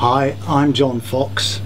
Hi, I'm John Foxx,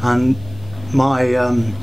and my um,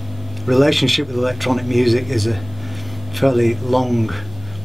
relationship with electronic music is a fairly long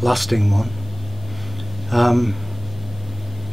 lasting one. Um,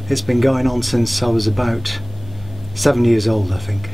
it's been going on since I was about seven years old, I think.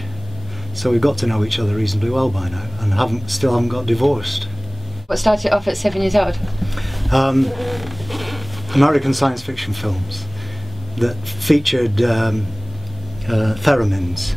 So we've got to know each other reasonably well by now, and haven't still haven't got divorced. What started off at seven years old? Um, American science fiction films that featured um, uh, theremins,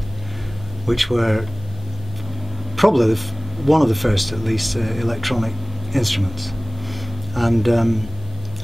which were probably one of the first, at least, uh, electronic instruments. And um,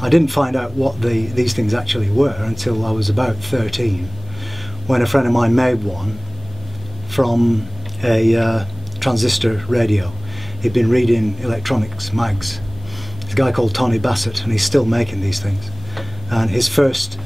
I didn't find out what the, these things actually were until I was about 13, when a friend of mine made one from a uh, transistor radio. He'd been reading electronics mags. There's a guy called Tony Bassett, and he's still making these things. And his first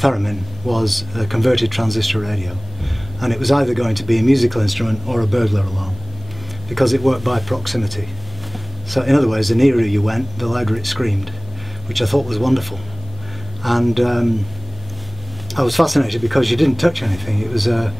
theremin was a converted transistor radio. And it was either going to be a musical instrument or a burglar alarm, because it worked by proximity. So, in other words, the nearer you went, the louder it screamed, which I thought was wonderful. And um, I was fascinated because you didn't touch anything. It was a,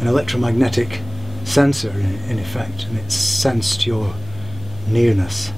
an electromagnetic sensor, in, in effect, and it sensed your nearness,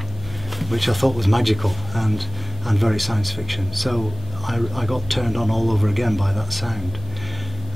which I thought was magical and, and very science fiction. So I, I got turned on all over again by that sound.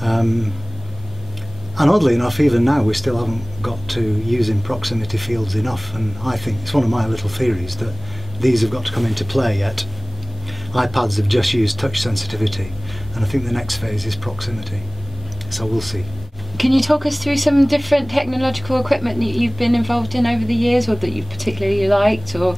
Um, and oddly enough, even now, we still haven't got to using proximity fields enough. And I think it's one of my little theories that these have got to come into play yet. iPads have just used touch sensitivity, and I think the next phase is proximity. So we'll see. Can you talk us through some different technological equipment that you've been involved in over the years or that you've particularly liked or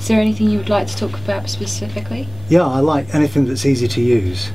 is there anything you would like to talk about specifically? Yeah, I like anything that's easy to use.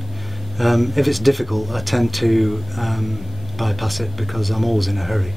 Um, if it's difficult, I tend to um, bypass it because I'm always in a hurry.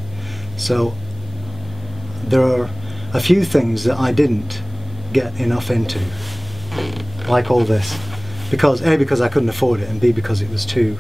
So there are a few things that I didn't get enough into, like all this, because A, because I couldn't afford it, and B, because it was too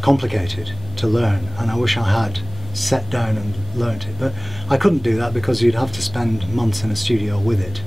complicated to learn, and I wish I had sat down and learnt it. But I couldn't do that because you'd have to spend months in a studio with it,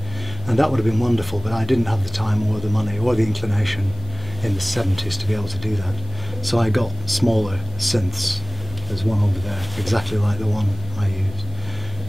and that would have been wonderful, but I didn't have the time or the money or the inclination in the 70s to be able to do that. So I got smaller synths. There's one over there, exactly like the one I use,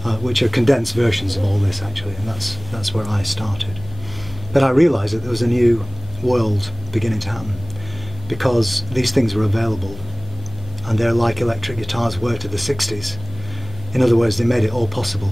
uh, which are condensed versions of all this actually, and that's that's where I started. But I realised that there was a new world beginning to happen because these things were available, and they're like electric guitars were to the 60s. In other words, they made it all possible.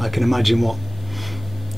I can imagine what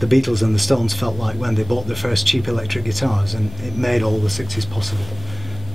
the Beatles and the Stones felt like when they bought their first cheap electric guitars, and it made all the 60s possible.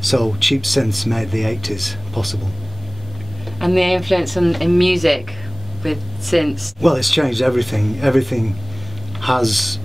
So cheap synths made the 80s possible. And the influence on, in music with synths. Well, it's changed everything. Everything has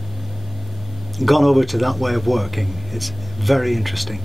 gone over to that way of working. It's very interesting.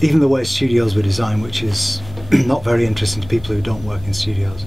Even the way studios were designed, which is not very interesting to people who don't work in studios,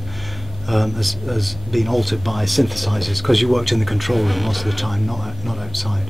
um, has, has been altered by synthesizers because you worked in the control room most of the time, not not outside.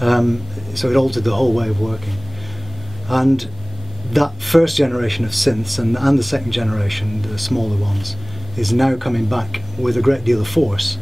Um, so it altered the whole way of working. And that first generation of synths and, and the second generation, the smaller ones, is now coming back with a great deal of force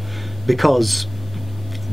because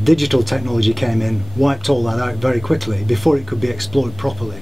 digital technology came in, wiped all that out very quickly before it could be explored properly.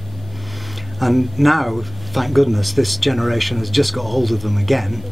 And now, thank goodness, this generation has just got hold of them again.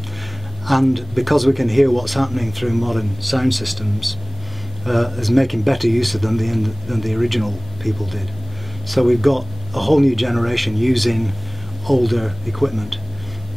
And because we can hear what's happening through modern sound systems, uh, is making better use of them than, than the original people did. So we've got a whole new generation using older equipment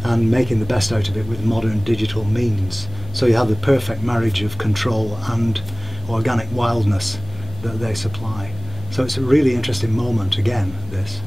and making the best out of it with modern digital means. So you have the perfect marriage of control and organic wildness that they supply. So it's a really interesting moment again, this,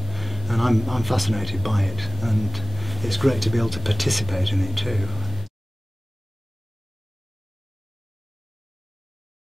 and I'm, I'm fascinated by it, and it's great to be able to participate in it too.